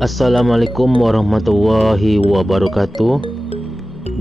Assalamualaikum warahmatullahi wabarakatuh.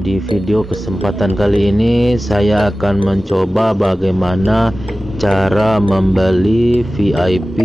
Di video kesempatan kali ini saya akan mencoba bagaimana cara membeli VIP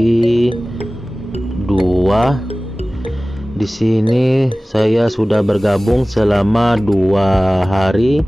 2 Di sini saya sudah bergabung selama dua hari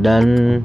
dan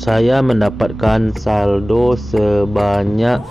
saya mendapatkan saldo sebanyak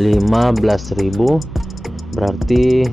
15.000 berarti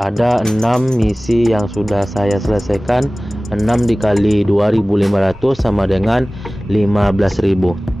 ada 6 misi yang sudah saya selesaikan. 6 dikali 2500 sama dengan 15000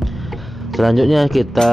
selanjutnya kita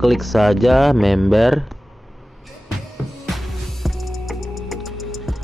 klik saja member.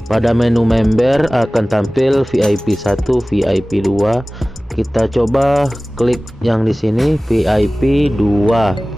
Pada menu member akan tampil VIP 1 VIP 2 kita coba klik yang di sini VIP 2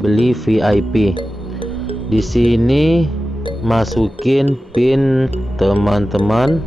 beli VIP di sini masukin pin teman-teman.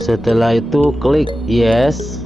Setelah itu klik yes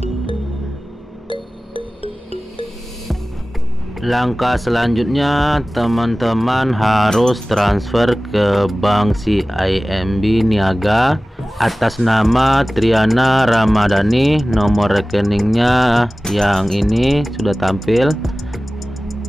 langkah selanjutnya teman-teman harus transfer ke bank CIMB Niaga atas nama Triana Ramadhani. Nomor rekeningnya yang ini sudah tampil.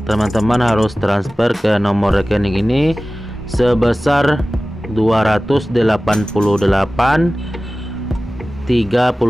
Teman-teman harus transfer ke nomor rekening ini sebesar 288 34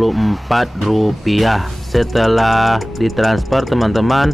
rupiah. Setelah ditransfer teman-teman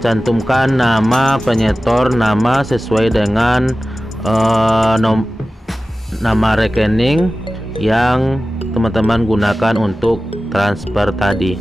cantumkan nama penyetor nama sesuai dengan uh, nom nama rekening yang teman-teman gunakan untuk transfer tadi.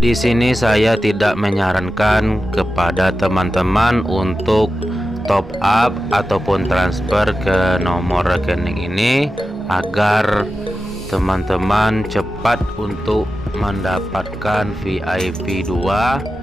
Di sini saya tidak menyarankan kepada teman-teman untuk top up ataupun transfer ke nomor rekening ini agar teman-teman cepat untuk mendapatkan VIP 2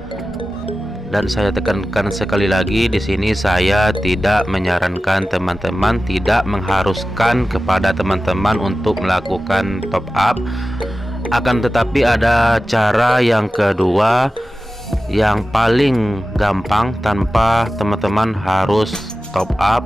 dan saya tekankan sekali lagi di sini saya tidak menyarankan teman-teman tidak mengharuskan kepada teman-teman untuk melakukan top up. Akan tetapi ada cara yang kedua yang paling gampang tanpa teman-teman harus top up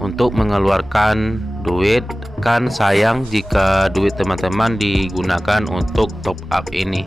untuk mengeluarkan duit. Kan sayang jika duit teman-teman digunakan untuk top up ini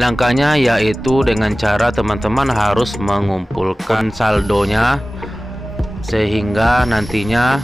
langkahnya yaitu dengan cara teman-teman harus mengumpulkan saldonya sehingga nantinya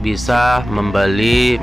bisa membeli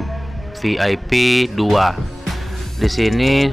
VIP 2 di sini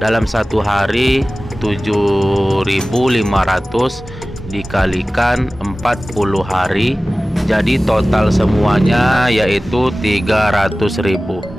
dalam satu hari 7500 dikalikan 40 hari. Jadi total semuanya yaitu 300.000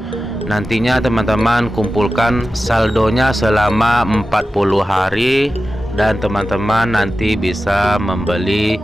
nantinya teman-teman kumpulkan saldonya selama 40 hari dan teman-teman nanti bisa membeli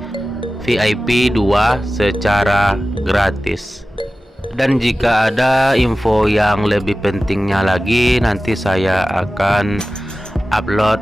VIP 2 secara gratis. Dan jika ada info yang lebih pentingnya lagi nanti saya akan upload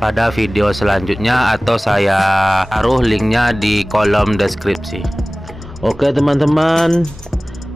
pada video selanjutnya atau saya taruh linknya di kolom deskripsi. Oke teman-teman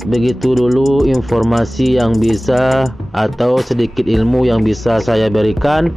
begitu dulu informasi yang bisa atau sedikit ilmu yang bisa saya berikan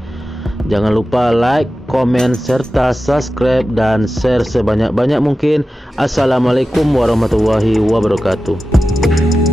Jangan lupa like, komen, serta subscribe dan share sebanyak-banyak mungkin. Assalamualaikum warahmatullahi wabarakatuh.